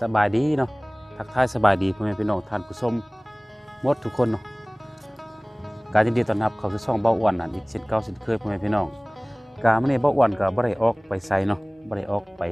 สบายดีเนาะทักทายสบายดีพ่อแม่พี่น้องท่านผู้ชมหมดทุกคนเนาะการยินดีต้อนรับเข้าสู่ช่องเบ้าอ้วนนั่นอีกเช่นเก่าเช่นเคยพ่อแม่พี่น้องการมื้อนี้เบ้าอ้วนก็บ่ได้ออกไปไสเนาะบ่ได้ออกไป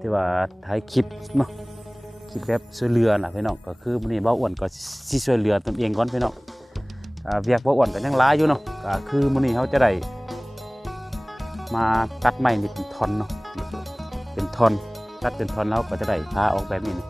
ที่ว่าถ่ายคลิปเนาะคลิปแบบช่วยเหลือน่ะพี่น้องก็คือมื้อนี้เบ้าอ้วนก็สิช่วยเหลือตนเองก่อนพี่น้องอ่าเวียกเบ้าอ้วนก็ยังหลายอยู่เนาะก็คือมื้อนี้เขาจะได้มาตัดไม้นี่เป็นท่อนเนาะเป็นท่อน ตัดเป็นท่อนแล้วก็จะได้พาออกแบบนี้นะ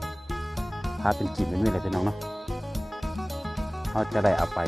พาเป็นกีบแบบนี้เลยพี่น้องเนาะเขาจะได้เอาไป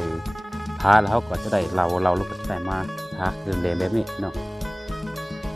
พาแล้วเขาก็จะได้เราเราลูกก็จะได้มาพาคืนเลนแบบนี้เนาะ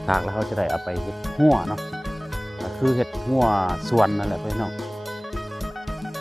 พากแล้วเขาจะได้เอาไปเห็ดหัวเนาะก็คือเห็ดหัวส่วนนั่นแหละพี่น้อง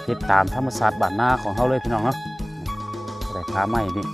เห็ดตามธรรมศาสตร์บ้านนาของเขาเลยพี่น้องเนาะจะได้พาไม้นี่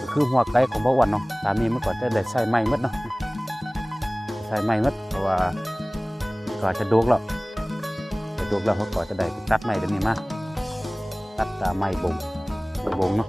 ก็คือหัวไก่ของบ่าววันเนาะตามนี้เมื่อก่อนจะได้ใส่ไม้หมดเนาะใส่ไม้หมดเพราะว่า ก็จะดุกแล้วจะดุกแล้วเขาก็จะได้ตัดไม้ตัวนี้มาตัดตาไม้บงไม้บงเนาะ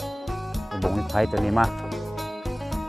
บงไม้ไผ่ตัวนี้มา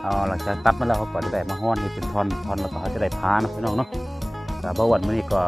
เอาหลังจากตัดมาแล้วเขาก็จะได้มาห้อนให้เป็นทอนทอนแล้วก็เขาจะได้พาเนาะพี่น้องเนาะแต่บวันมื้อนี้ก็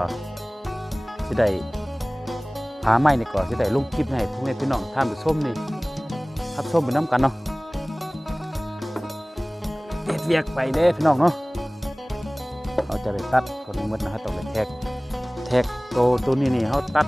จะได้พาไม้นี่ก็จะได้ลงคลิปให้ทุกพี่น้องท่านผู้ชมนี่ทับชมไปน้ำกันเนาะเฮ็ดเวียกไปเด้พี่น้องเนาะ เขาจะได้ตัดคนหมดนะฮะต้องได้แท็กแท็กตัวตัวนี้นี่เขาตัด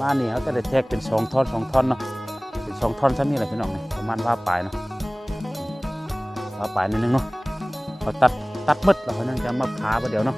มานี่เขาจะได้แท็กเป็นสองท่อนสองท่อนเนาะเป็นสองท่อนซ้ำนี่แหละพี่น้องนี่ประมาณว่าปลายเนาะว่าปลายนิดนึงเนาะเขาตัดตัดหมดแล้วเขานั่งจะมาขาประเดี๋ยวเนาะ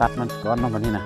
ตัดมันก่อนเนาะวันนี้นะ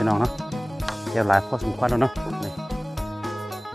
พี่น้องเนาะเดี๋ยวหลายพอสมควรแล้วเนาะนี่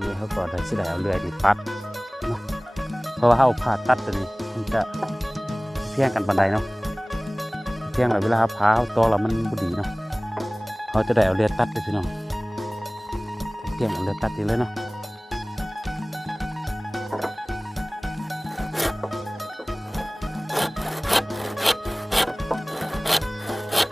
นี่เขาก็ได้สิได้เอาเลื่อยนี่ปัดเนาะเพราะว่าเขาผ่าตัดตัวนี้มันจะเพียงกันบันไดเนาะเพียงแล้วเวลาเขาพาเขาตอแล้วมันบุดีเนาะเขาจะได้เอาเลื่อยตัดไปพี่น้องเพียงเอาเลื่อยตัดดีเลยเนาะ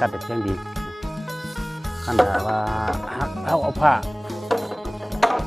ตัดแต่เพียงดีขั้นถ้าว่าหักเอาเอาผ้า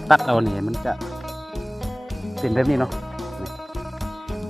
ตัดเอาเนี่ยมันจะเป็นแบบนี้เนาะ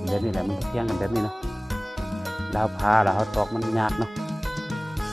แบบนี้แหละมันเพียงกันแบบนี้เนาะแล้วผ้าแล้วเขาตอกมันยากเนาะ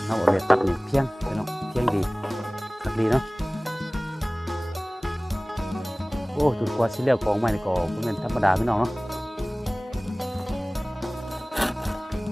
เอาเอาเรือตัดนี่เพียงพี่น้องเพียงดีคักดีเนาะโอ้จุดกว่าสิเลี้ยวกองไม้นี่ก็บ่แม่นธรรมดาพี่น้องเนาะ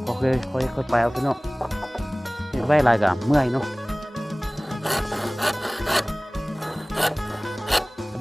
โอเคค่อยคอยไปเอาพี่น้อง ไว้ลายกับเมื่อยเนาะ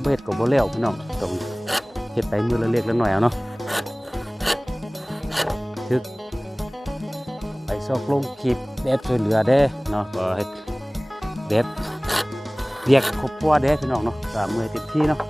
เบ็ดกับโบเลี้ยวพี่น้องต้องเห็ดไปมือเล็กและหน่อยเอาเนาะทึกไปซอกลงคลิปเด็ดช่วยเหลือเด้เนาะก็เฮ็ดเด็ดเรียกครบครัวเด้พี่น้องเนาะก็มือเต็มที่เนาะ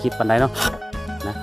คิดปันใดเนาะนะ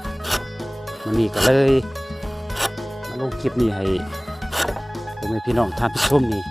มันนี่ก็เลยมาลงคลิปนี้ให้ มให้พี่น้องท่านผู้ชมนี่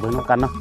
เบิ่งกันเนาะ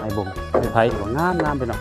ไอ้บงไอ้ไผ่ถือว่างามงามไปเนาะ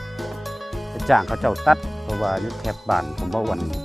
จ้างเขาเจ้าตัดเพราะว่ายู่แถบบ้านผมบ่าวันมัน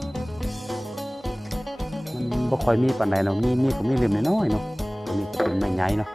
บ่ค่อยมีปานใดเนาะมีมีก็มีเล่มน้อยเนาะตัวนี้เป็นไม้ใหญ่เนาะ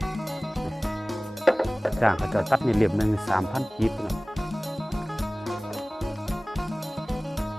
จ้างเขาเจะตัดในเหลี่ยมหนึ่งสามพันกีบเนาะ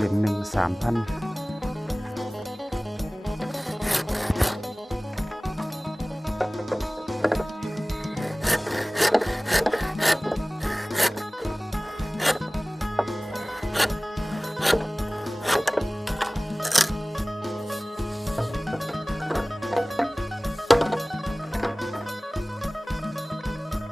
เหรียญหนึ่งสามพัน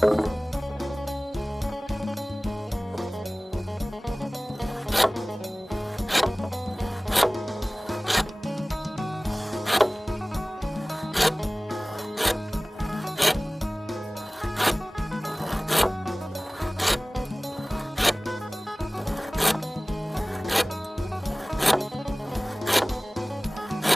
โ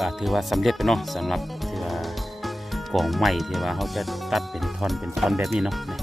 ก็ถือว่าสำเร็จไปเนาะสำหรับที่ว่ากล่องใหม่ที่ว่าเขาจะตัดเป็นท่อนเป็นท่อนแบบนี้เนาะนี่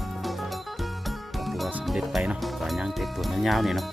ก็ถือว่าสำเร็จไปเนาะก็ยังเต็ตัวยาวๆนี่เนาะ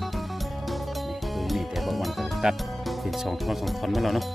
นี่คือนี่แต่บางวันก็จะตัดเป็นสองท่อนสองท่อนมาแล้วเนาะ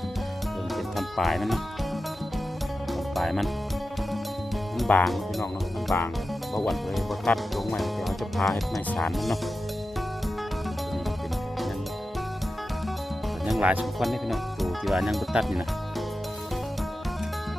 เป็นท่อนปลายมันเนาะท่อนปลายมันมันบางพี่น้องเนาะมันบางบางวันเลยบ่ตัดลงใหม่เดี๋ยวเราจะพาให้ไม้สารมันเนาะ ยังหลายสมควรเลยพี่น้องตัวที่ว่ายังบตัดนี่นะ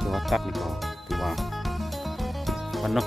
ตัวตัดนี่ก็ถือว่าวันนาะ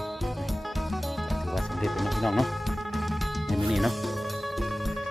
ถือว่าสำเร็จเป็นเนาะพี่น้องเนาะในมือนี้เนาะ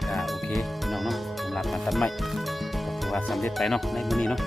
อ่าโอเคพี่น้องเนาะสำหรับการตัดไม้ก็ถือว่าสำเร็จไปเนาะในมือนี้เนาะ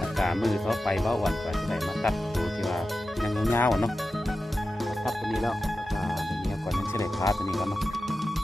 อากาศมือเขาไปว่าวันก็จะได้มาตัดตัวที่ว่ายังยาวๆอะเนาะตัดตัวนี้แล้วแล้วก็เดี๋ยวนี้ก่อนยังจะได้พาตัวนี้ก่อนเนาะ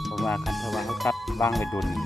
เพราะว่าคันถ้าว่าเขาตัดบ้างไปดนนี่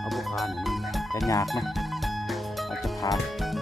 เอาบุพานี่มัน จะยากนะเราจะพา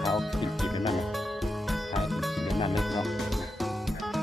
เขากินกินนั่นนะขายเดือนนั้นเลยเนาะ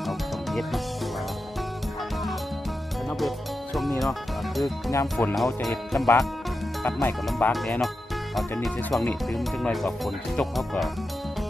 เอาของเฮ็ดนะว่าถ้าเราเบ็ดช่วงนี้เนาะคือยามฝนเราจะเฮ็ดลำบากตัดไม้ก็ลำบากแน่เนาะเอาจะนี่ในช่วงนี้ตื่มจังหน่อยก็ฝนตกเขาก็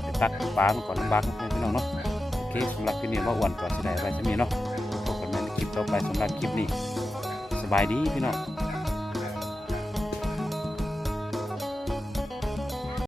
ไปตัดปลามันก็ลำบากนะพี่น้องเนาะโอเคสำหรับคลิปนี้ว่าอ้วนก็สิได้ไว้จะมีเนาะพบกันใหม่ในคลิปต่อไปสำหรับคลิปนี้สบายดีพี่น้อง